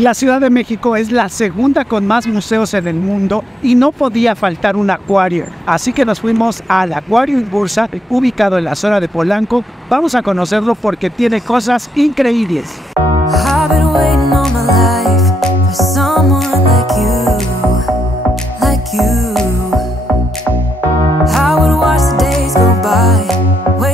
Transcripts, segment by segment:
La Ciudad de México es la segunda con más museos en el mundo y no podía faltar un acuario. Así que nos fuimos al Acuario Bursa, ubicado en la zona de Polanco. Vamos a conocerlo porque tiene cosas increíbles.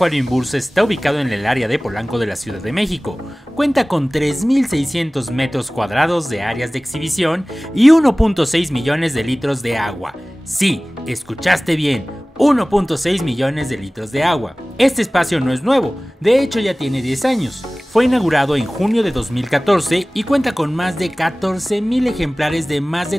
Acuario Inbursa está ubicado en el área de Polanco de la Ciudad de México. Cuenta con 3.600 metros cuadrados de áreas de exhibición y 1.6 millones de litros de agua. Sí, escuchaste bien, 1.6 millones de litros de agua. Este espacio no es nuevo, de hecho ya tiene 10 años. Fue inaugurado en junio de 2014 y cuenta con más de 14.000 ejemplares de más de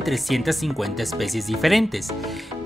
350 especies diferentes.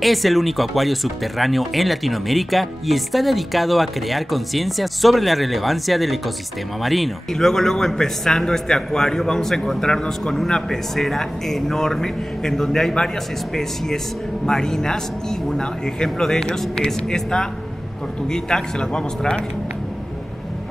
Es el único acuario subterráneo en Latinoamérica y está dedicado a crear conciencia sobre la relevancia del ecosistema marino. Y luego, luego empezando este acuario vamos a encontrarnos con una pecera enorme en donde hay varias especies marinas y un ejemplo de ellos es esta tortuguita que se las voy a mostrar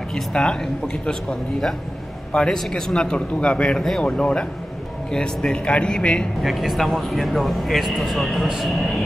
Aquí está, un poquito escondida. Parece que es una tortuga verde o lora, que es del Caribe. Y aquí estamos viendo estos otros.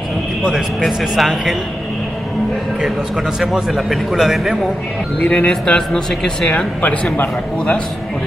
Son un tipo de especies ángel que los conocemos de la película de Nemo. miren estas, no sé qué sean, parecen barracudas por,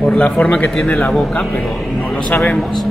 por la forma que tiene la boca, pero no lo sabemos.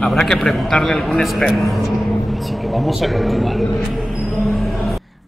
Habrá que preguntarle a algún experto. Así que vamos a continuar.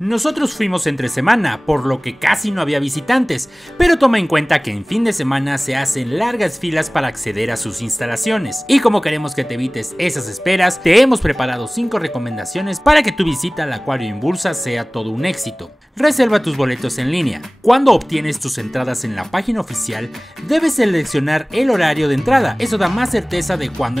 Nosotros fuimos entre semana, por lo que casi no había visitantes, pero toma en cuenta que en fin de semana se hacen largas filas para acceder a sus instalaciones. Y como queremos que te evites esas esperas, te hemos preparado 5 recomendaciones para que tu visita al Acuario en Bursa sea todo un éxito. Reserva tus boletos en línea. Cuando obtienes tus entradas en la página oficial, debes seleccionar el horario de entrada. Eso da más certeza de cuándo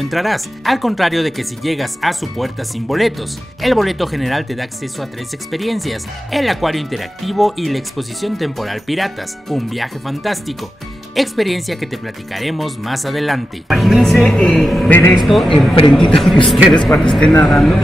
entrarás, al contrario de que si llegas a su puerta sin boletos. El boleto general te da acceso a tres experiencias, el acuario interactivo y la exposición temporal Piratas, un viaje fantástico experiencia que te platicaremos más adelante. Imagínense eh, ver esto enfrentito de ustedes cuando estén nadando.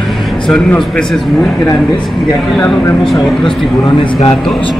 Son unos peces muy grandes y de aquel lado vemos a otros tiburones gatos.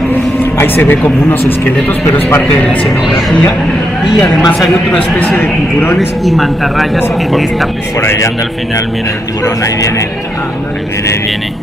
Ahí se ve como unos esqueletos, pero es parte de la escenografía. Y además hay otra especie de tiburones y mantarrayas en esta pecera. Por ahí anda al final, mira el tiburón, ahí viene. ahí viene, ahí viene.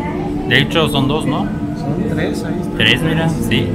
De hecho son dos, ¿no? Son tres, ahí está. Tres, mira, sí.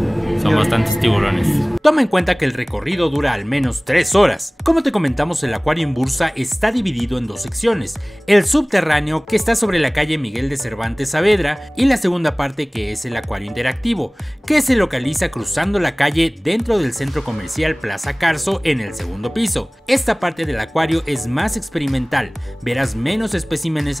Son bastantes tiburones. Toma en cuenta que el recorrido dura al menos 3 horas. Como te comentamos, el acuario en Bursa está dividido en dos secciones. El subterráneo, que está sobre la calle Miguel de Cervantes Saavedra, y la segunda parte que es el acuario interactivo, que se localiza cruzando la calle dentro del centro comercial Plaza Carso en el segundo piso. Esta parte del acuario es más experimental, verás menos especímenes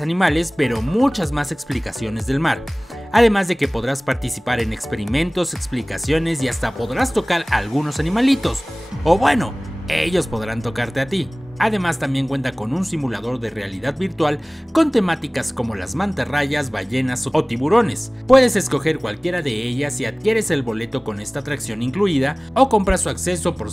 animales, pero muchas más explicaciones del mar además de que podrás participar en experimentos, explicaciones y hasta podrás tocar a algunos animalitos. O bueno, ellos podrán tocarte a ti. Además también cuenta con un simulador de realidad virtual con temáticas como las mantarrayas, ballenas o tiburones. Puedes escoger cualquiera de ellas si adquieres el boleto con esta atracción incluida o compras su acceso por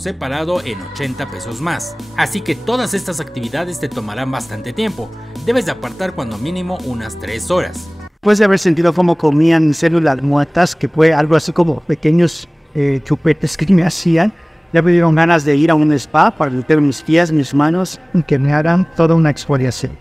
separado en 80 pesos más. Así que todas estas actividades te tomarán bastante tiempo, debes de apartar cuando mínimo unas 3 horas después de haber sentido cómo comían células muertas, que fue algo así como pequeños eh, chupetes que me hacían, ya me dieron ganas de ir a un spa para meter mis pies, mis manos y que me hagan toda una exfoliación.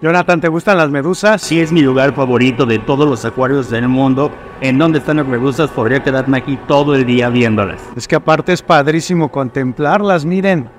Jonathan, ¿te gustan las medusas? Sí, es mi lugar favorito de todos los acuarios del mundo. En donde están las medusas, podría quedarme aquí todo el día viéndolas. Es que aparte es padrísimo contemplarlas, miren.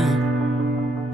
I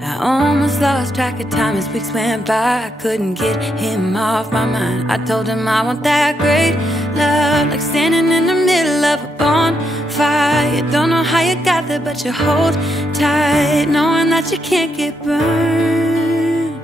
almost lost track of time as weeks went by. I couldn't get him off my mind. I told him I want that great love, like standing in the middle of a bonfire. Don't know how you got there, but you hold tight, knowing that you can't get burned.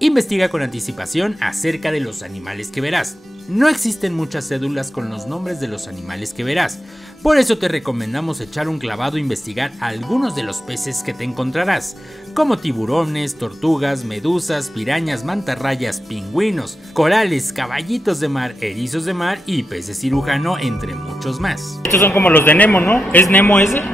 Investiga con anticipación acerca de los animales que verás. No existen muchas cédulas con los nombres de los animales que verás, por eso te recomendamos echar un clavado e investigar algunos de los peces que te encontrarás, como tiburones, tortugas, medusas, pirañas, mantarrayas, pingüinos, corales, caballitos de mar, erizos de mar y peces cirujano, entre muchos más. Estos son como los de Nemo, ¿no? ¿Es Nemo ese?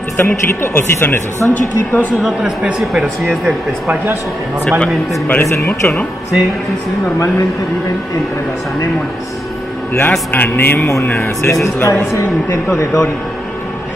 ¿Está muy chiquito o sí son esos? Son chiquitos, es otra especie, pero sí es del pez payaso, que normalmente se, parecen mucho, ¿no? Sí, sí, sí, normalmente viven entre las anémonas. Las anémonas, ese es la... ese intento de Dory.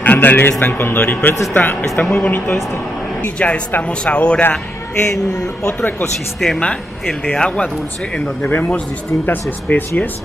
Ándale, están con Dory, pero este está, está muy bonito este. Y ya estamos ahora en otro ecosistema, el de agua dulce, en donde vemos distintas especies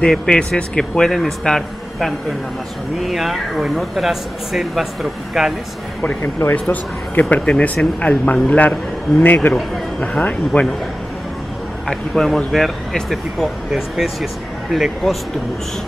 de peces que pueden estar tanto en la Amazonía o en otras selvas tropicales, por ejemplo estos que pertenecen al manglar negro. Ajá, y bueno, aquí podemos ver este tipo de especies. Plecostomus.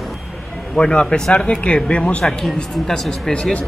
Bueno, a pesar de que vemos aquí distintas especies,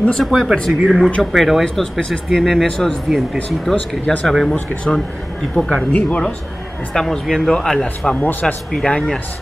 no se puede percibir mucho, pero estos peces tienen esos dientecitos que ya sabemos que son tipo carnívoros. Estamos viendo a las famosas pirañas.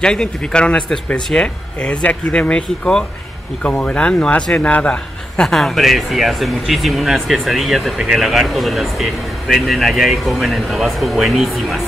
¿Ya identificaron a esta especie? Es de aquí de México y como verán no hace nada. Hombre, sí, hace muchísimo unas quesadillas de peje lagarto de las que venden allá y comen en Tabasco buenísimas.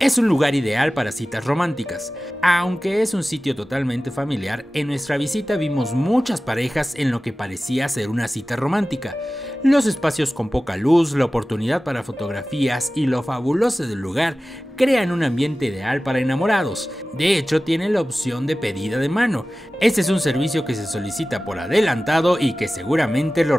Es un lugar ideal para citas románticas. Aunque es un sitio totalmente familiar, en nuestra visita vimos muchas parejas en lo que parecía ser una cita romántica. Los espacios con poca luz, la oportunidad para fotografías y lo fabuloso del lugar crean un ambiente ideal para enamorados. De hecho, tiene la opción de pedida de mano. Este es un servicio que se solicita por adelantado y que seguramente lo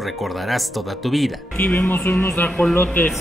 recordarás toda tu vida. Aquí vemos unos ajolotes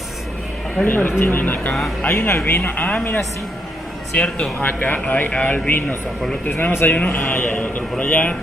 hay un albino. acá. Hay un albino. Ah, mira, sí. Cierto. Acá hay albinos, ajolotes. Nada más hay uno. Ah, hay otro por allá.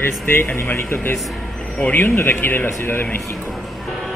Este animalito que es oriundo de aquí de la Ciudad de México.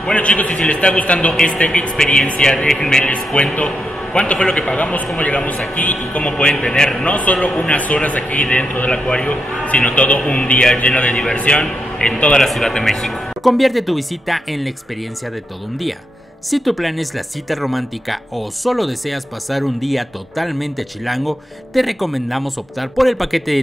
Bueno chicos, y si les está gustando esta experiencia, déjenme les cuento cuánto fue lo que pagamos, cómo llegamos aquí y cómo pueden tener no solo unas horas aquí dentro del acuario, sino todo un día lleno de diversión en toda la Ciudad de México. Convierte tu visita en la experiencia de todo un día. Si tu plan es la cita romántica o solo deseas pasar un día totalmente chilango, te recomendamos optar por el paquete de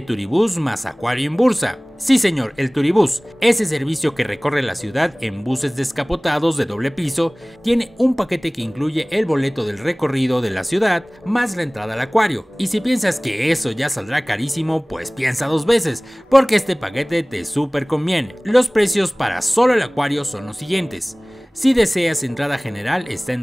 Turibús más Acuario en Bursa. Sí señor, el Turibús, ese servicio que recorre la ciudad en buses descapotados de doble piso, tiene un paquete que incluye el boleto del recorrido de la ciudad más la entrada al acuario. Y si piensas que eso ya saldrá carísimo, pues piensa dos veces, porque este paquete te súper conviene. Los precios para solo el acuario son los siguientes. Si deseas entrada general está en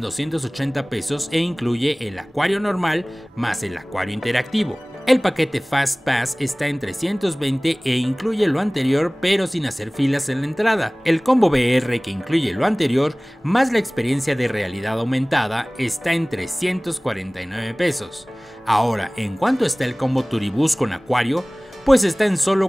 280 pesos e incluye el acuario normal más el acuario interactivo. El paquete Fast Pass está en 320 e incluye lo anterior pero sin hacer filas en la entrada. El combo VR que incluye lo anterior más la experiencia de realidad aumentada está en 349 pesos. Ahora, ¿en cuánto está el combo Turibus con acuario? Pues está en solo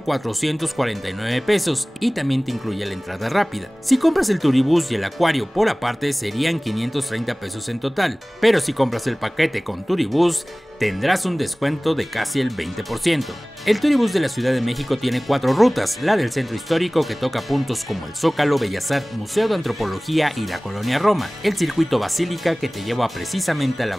449 pesos y también te incluye la entrada rápida. Si compras el Turibus y el acuario por aparte serían 530 pesos en total, pero si compras el paquete con Turibus tendrás un descuento de casi el 20%. El Turibus de la Ciudad de México tiene cuatro rutas, la del centro histórico que toca puntos como el Zócalo, Bellas Artes, Museo de Antropología y la Colonia Roma, el circuito Basílica que te lleva precisamente a la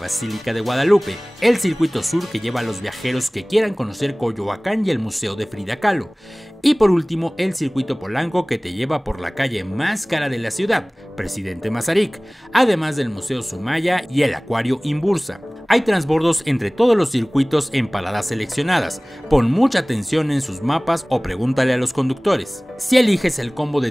Basílica de Guadalupe, el circuito sur que lleva a los viajeros que quieran conocer Coyoacán y el Museo de Frida Kahlo, y por último el circuito Polanco que te lleva por la calle más cara de la ciudad, Presidente Mazarik, además del Museo Sumaya y el Acuario Imbursa. Hay transbordos entre todos los circuitos en paradas seleccionadas. Pon mucha atención en sus mapas o pregúntale a los conductores. Si eliges el combo de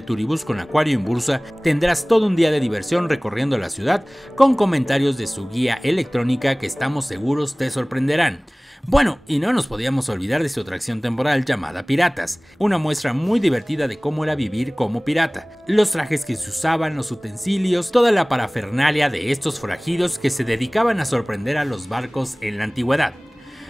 Turibus con Acuario en Bursa, tendrás todo un día de diversión recorriendo la ciudad con comentarios de su guía electrónica que estamos seguros te sorprenderán. Bueno, y no nos podíamos olvidar de su atracción temporal llamada Piratas, una muestra muy divertida de cómo era vivir como pirata, los trajes que se usaban, los utensilios, toda la parafernalia de estos forajidos que se dedicaban a sorprender a los barcos en la antigüedad.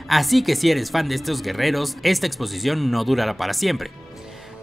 Así que si eres fan de estos guerreros, esta exposición no durará para siempre.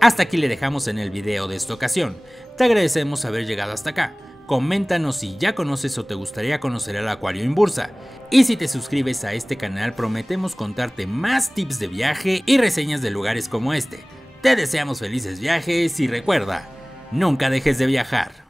Hasta aquí le dejamos en el video de esta ocasión. Te agradecemos haber llegado hasta acá. Coméntanos si ya conoces o te gustaría conocer el acuario en bursa. Y si te suscribes a este canal prometemos contarte más tips de viaje y reseñas de lugares como este. Te deseamos felices viajes y recuerda, nunca dejes de viajar.